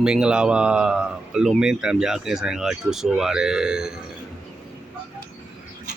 မင်္ဂလာပါဘလုံမင်းတံပြားကင်ဆိုင်ကကြိုဆိုပါရယ်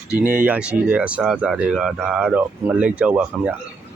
ဒီနေ့ရရှိတဲ့အစားအစာတွေကဒါကတော့ငလိတ်ကြောက်ပါခင်ဗျ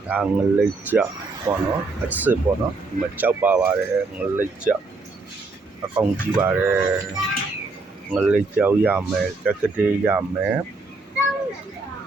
ဒါငလိတ်ကြောက်ပေါ့နော်အစ်စ်ပေါ့နော်ဒီမကြောက်ပါပါတယ်ငလိတ်ကြောက်အကောင်ကြည့်ပါတယ်ငလိတ်ကြောက်ရမယ်ကက်ကတေးရမယ်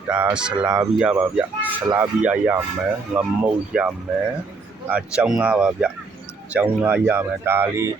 ဒါဆလာဘီရပါဗျဆလာဘီရရမယ်ငမုတ်ရမယ်အကြောင်းငါပါဗျ ကျောင်းသားရမယ်ဒါလေး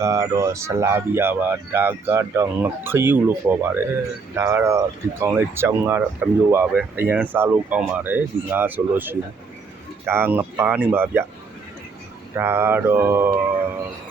ကတော့ဆလာဘီယာပါဒါကတော့ငခယူလို့ခေါ်ပါတယ်ဒါကတော့ဒီကောင်လေးကျောင်းသားတော့တစ်မျိုးပါပဲအရန်စားလို့ကောင်းပါတယ်ဒီငါဆိုလို့ရှိရင်ဒါငပါးနေပါဗျဒါကတော့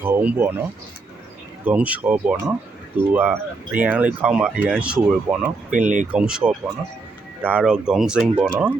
ဂုံးပေါ့နော်ဂုံးချောပေါ့နော်သူကအရန်လေးကောင်းမှအရန်ရှိုးရပေါ့နော်ပင်လေဂုံးချောပေါ့နော်ဒါကတော့ဂုံးစိမ့်ပေါ့နော်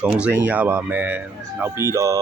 ဂုံးစိမ့်ရပါမယ်နောက်ပြီးတော့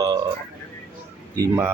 ဒီမှာ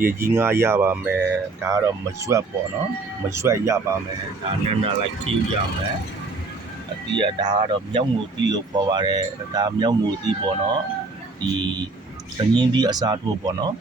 ရေကြီးငါရပါမယ်ဒါကတော့မရွက်ပေါ့နော်မရွက်ရပါမယ်ဒါနန္ဒလိုက်ခီးရမယ်အတီးကဒါကတော့မြောက်ငူတီလို့ခေါ်ပါတယ်ဒါမြောက်ငူတီပေါ့နော်ဒီသငင်းတီအစားထိုးပေါ့နော်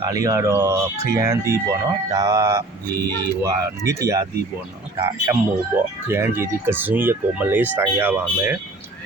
ဒါလေးကတော့ခရမ်းတီပေါ့နော်ဒါကဒီဟိုဟာနိတရာတီပေါ့နော်ဒါအမိုပေါ့ခရမ်းကြီးဒီကစွန်းရက်ကိုမလေးဆိုင်ရပါမယ်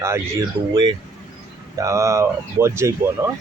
ဒါရေဘဝဲဒါကဘောဂျိတ်ပေါ့နော်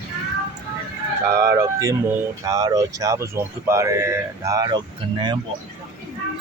ဒါကတော့ကင်းမွန်ဒါကတော့ချားပစုံဖြစ်ပါတယ်ဒါကတော့ကနန်းပေါ့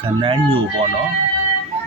ကနန်းညိုပေါ့နော်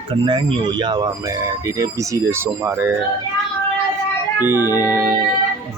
ကနန်းညိုရပါမယ်ဒီနေ့ PC တွေစုံပါတယ်ပြီးရင်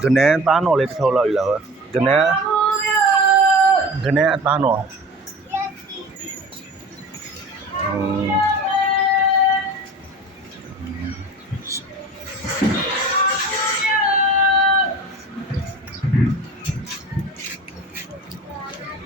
ကနန်းသားတော်လေးတစ်ထုပ်လောက်ယူလာပဲကနန်းကနန်းအသားတော်อืม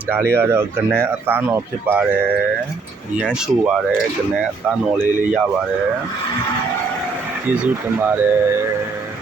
ဒါလေးကတော့ကနန်းအသားတော်ဖြစ်ပါတယ်ရမ်းရှိုးပါတယ်ကနန်းအသားတော်လေးလေးရပါတယ်ကျေးဇူးတင်ပါတယ်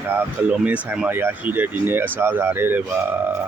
ဒါကလုံမင်းဆိုင်မှာရရှိတဲ့ဒီနေ့အစားအစာလေးတွေပါ